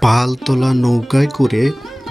পালতোলা নৌকায় করে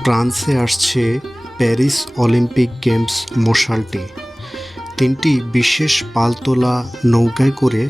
ফ্রান্সে আসছে প্যারিস অলিম্পিক গেমস মশালটি। তিনটি বিশেষ পালতোলা নৌকায় করে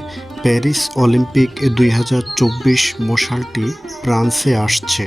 প্যারিস অলিম্পিক দুই হাজার চব্বিশ মশালটি ফ্রান্সে আসছে।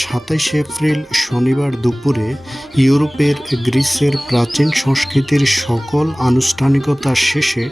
সাতাইশ এপ্রিল শনিবার দুপুরে ইউরোপের গ্রিসের প্রাচীন সংস্কৃতির সকল আনুষ্ঠানিকতা শেষে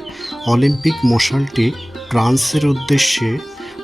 অলিম্পিক মশালটি ফ্রান্সের উদ্দেশ্যে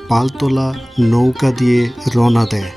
পালতোলা নৌকা দিয়ে রওনা দেয়।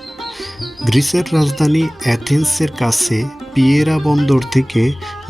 গ্রিসের রাজধানী অ্যাথেন্সের কাছে পিয়েরা বন্দর থেকে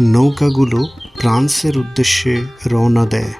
নৌকাগুলো ফ্রান্সের উদ্দেশ্যে রওনা দেয়।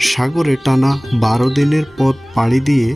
সাগরে টানা বারো দিনের পথ পাড়ি দিয়ে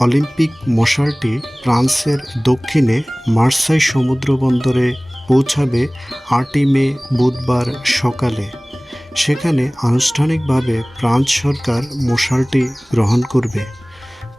অলিম্পিক মশালটি ফ্রান্সের দক্ষিণে মার্সাই সমুদ্র বন্দরে পৌঁছাবে আটই মে বুধবার সকালে। সেখানে আনুষ্ঠানিকভাবে ফ্রান্স সরকার মশালটি গ্রহণ করবে।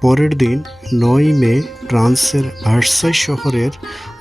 পরের দিন নয় মে ফ্রান্সের ভার্সাই শহরের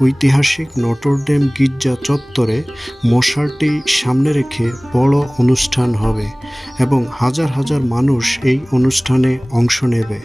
ঐতিহাসিক নটরডেম গির্জা চত্বরে মশালটি সামনে রেখে বড় অনুষ্ঠান হবে এবং হাজার হাজার মানুষ এই অনুষ্ঠানে অংশ নেবে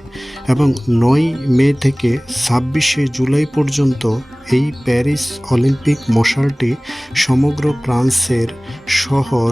এবং নয় মে থেকে ছাব্বিশে জুলাই পর্যন্ত এই প্যারিস অলিম্পিক মশালটি সমগ্র ফ্রান্সের শহর,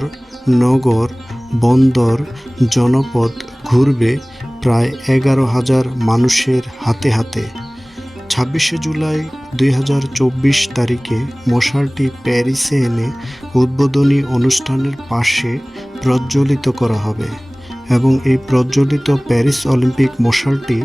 নগর, বন্দর, জনপদ ঘুরবে প্রায় এগারো হাজার মানুষের হাতে হাতে। ছাব্বিশে জুলাই দুই হাজার চব্বিশ তারিখে মশালটি প্যারিসে এনে উদ্বোধনী অনুষ্ঠানের পাশে প্রজ্বলিত করা হবে এবং এই প্রজ্বলিত প্যারিস অলিম্পিক মশালটি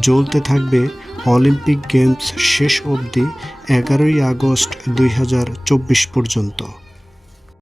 জ্বলতে থাকবে অলিম্পিক গেমস শেষ অবধি এগারোই আগস্ট দুই হাজার চব্বিশ পর্যন্ত।